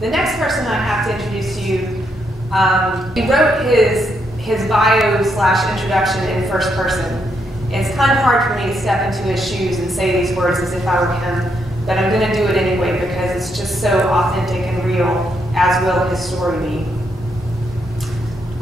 The next person I have to introduce to you, um, he wrote his his bio slash introduction in first person. It's kind of hard for me to step into his shoes and say these words as if I were him, but I'm going to do it anyway because it's just so authentic and real, as will his story be.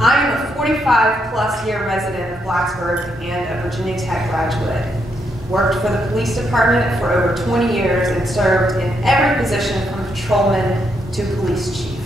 I am a 45 plus year resident of Blacksburg and a Virginia Tech graduate. Worked for the police department for over 20 years and served in every position from patrolman to police chief.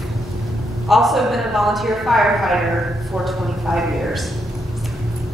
Also been a volunteer firefighter for 25 years.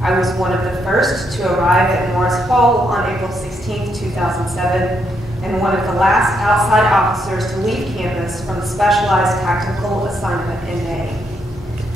I was one of the first to arrive at Norris Hall on April 16, 2007, and one of the last outside officers to leave campus from the specialized tactical assignment in May.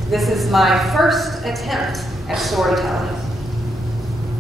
This is my first attempt at storytelling.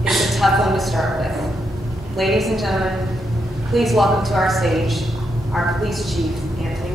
It's a tough one to start with. Ladies and gentlemen, please welcome to our stage our police chief, Anthony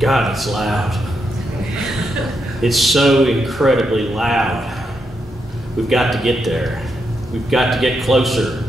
God, it's loud. It's so incredibly loud. We've got to get there. We've got to get closer.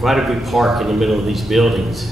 Why did we park in the middle of these buildings?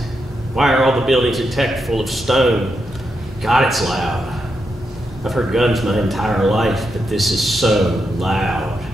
Why are all the buildings at Tech full of stone? God, it's loud. I've heard guns my entire life, but this is so loud.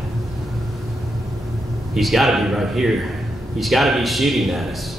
He's got to be right here. He's got to be shooting at us.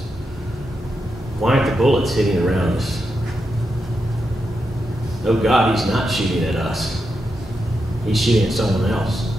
Why aren't the bullets hitting around us? Oh God, he's not shooting at us. He's shooting at someone else.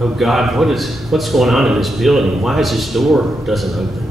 Oh God, what is what's going on in this building? Why is this door doesn't open?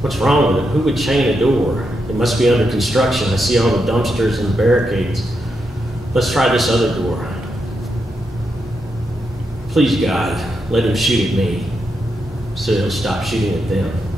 What's wrong with it? Who would chain a door? It must be under construction. I see all the dumpsters and barricades. Let's try this other door. Please, God, let him shoot at me so he'll stop shooting at them.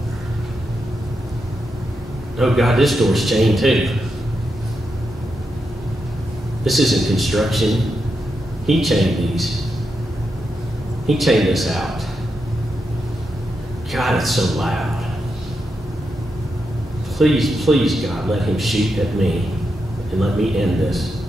Oh God, this door's chained too. This isn't construction. He chained these. He chained us out. God, it's so loud. Please, please, God, let him shoot at me and let me end this.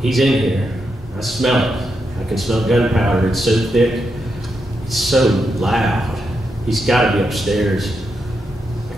He's in here. I smell it. I can smell gunpowder. It's so thick. It's so loud. He's got to be upstairs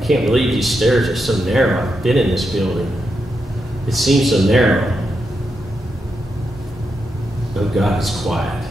can't believe these stairs are so narrow. I've been in this building. It seems so narrow. Oh God, it's quiet.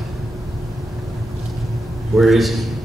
Where is he?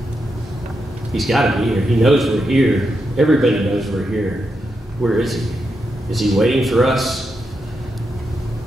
He's got to be here. He knows we're here. Everybody knows we're here. Where is he? Is he waiting for us?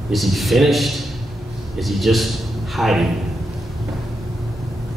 Is he finished? Is he just hiding?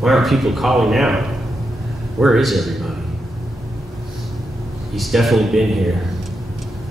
Why aren't people calling out? Where is everybody? He's definitely been here.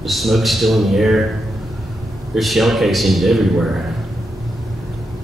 The smoke's still in the air. There's shell casings everywhere.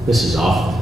This is awful.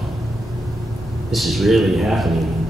This is really happening.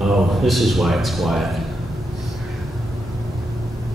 Oh, this is why it's quiet.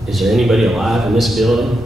Is there anybody alive in this building?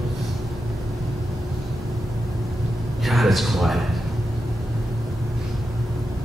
God, it's quiet.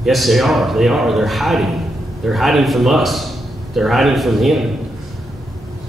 Yes, they are. They are. They're hiding. They're hiding from us. They're hiding from him.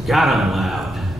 God, I'm loud.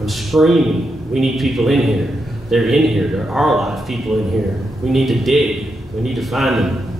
I'm screaming. We need people in here. They're in here. There are a lot of people in here. We need to dig. We need to find them.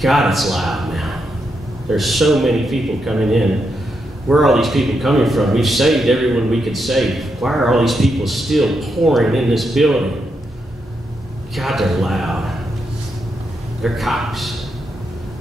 God, it's loud now. There's so many people coming in. Where are all these people coming from? We've saved everyone we could save. Why are all these people still pouring in this building? God, they're loud. They're cops.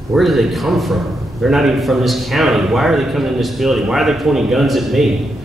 Where do they come from? They're not even from this county. Why are they coming in this building? Why are they pointing guns at me?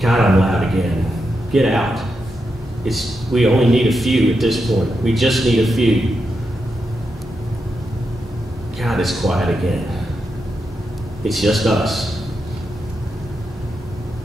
God, I'm loud again. Get out. It's, we only need a few at this point. We just need a few. God, it's quiet again. It's just us.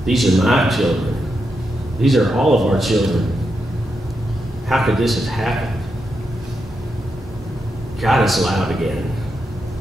These are my children. These are all of our children. How could this have happened? God, it's loud again.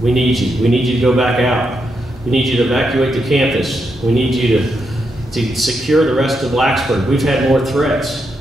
We need you. We need you to go back out. We need you to evacuate the campus. We need you to, to secure the rest of Blacksburg. We've had more threats.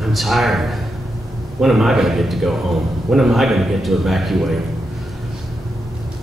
I'm tired. When am I going to get to go home? When am I going to get to evacuate?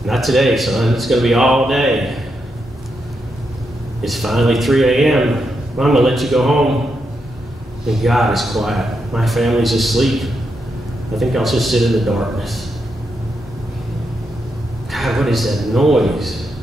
Not today, son. It's going to be all day. It's finally 3 a.m. I'm going to let you go home. And God is quiet. My family's asleep. I think I'll just sit in the darkness. God, what is that noise?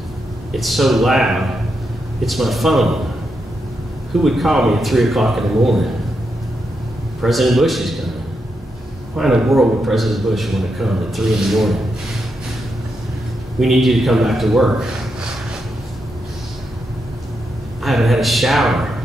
It's so loud. It's my phone. Who would call me at 3 o'clock in the morning? President Bush is coming. Why in the world would President Bush want to come at 3 in the morning? We need you to come back to work. I haven't had a shower.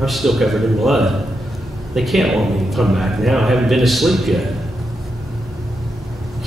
I'm still covered in blood. They can't want me to come back now. I haven't been asleep yet.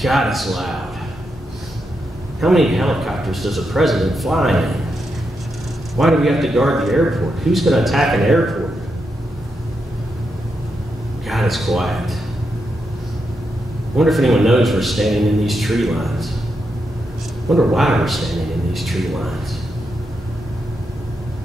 God, it's loud. How many helicopters does a president fly in? Why do we have to guard the airport? Who's going to attack an airport? God, it's quiet. I wonder if anyone knows we're standing in these tree lines. I wonder why we're standing in these tree lines.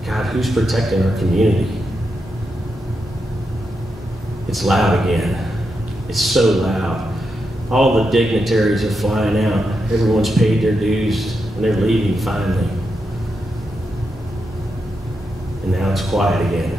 God, who's protecting our community? It's loud again. It's so loud. All the dignitaries are flying out. Everyone's paid their dues and they're leaving finally. And now it's quiet again.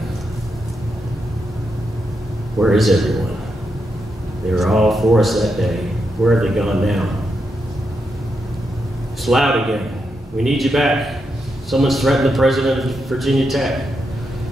Where is everyone? They were all for us that day. Where have they gone now? It's loud again. We need you back. Someone's threatened the president of Virginia Tech.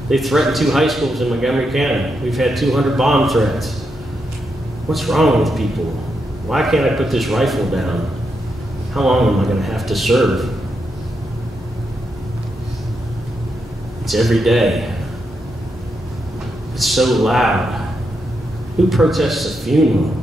They threatened two high schools in Montgomery County. We've had 200 bomb threats. What's wrong with people? Why can't I put this rifle down? How long am I going to have to serve? It's every day. It's so loud. Who protests a funeral?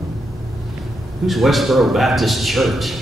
Who's Westboro Baptist Church?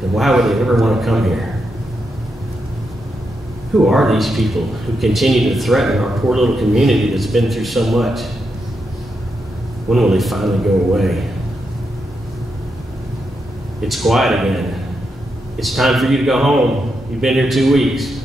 And why would they ever want to come here? Who are these people who continue to threaten our poor little community that's been through so much? When will they finally go away? It's quiet again. It's time for you to go home. You've been here two weeks.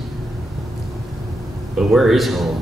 But where is home?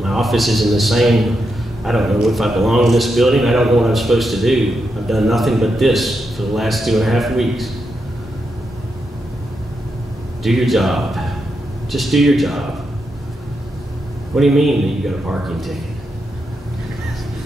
My office is in the same, I don't know if I belong in this building. I don't know what I'm supposed to do. I've done nothing but this for the last two and a half weeks. Do your job. Just do your job. What do you mean that you got a parking ticket?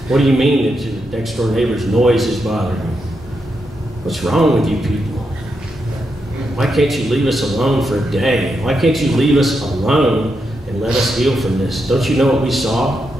What do you mean that your next door neighbor's noise is bothering you? What's wrong with you people? Why can't you leave us alone for a day? Why can't you leave us alone and let us heal from this? Don't you know what we saw?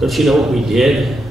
Don't you know what we did?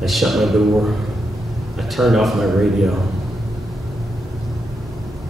I shut my door. I turned off my radio.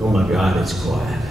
Oh my God, it's quiet.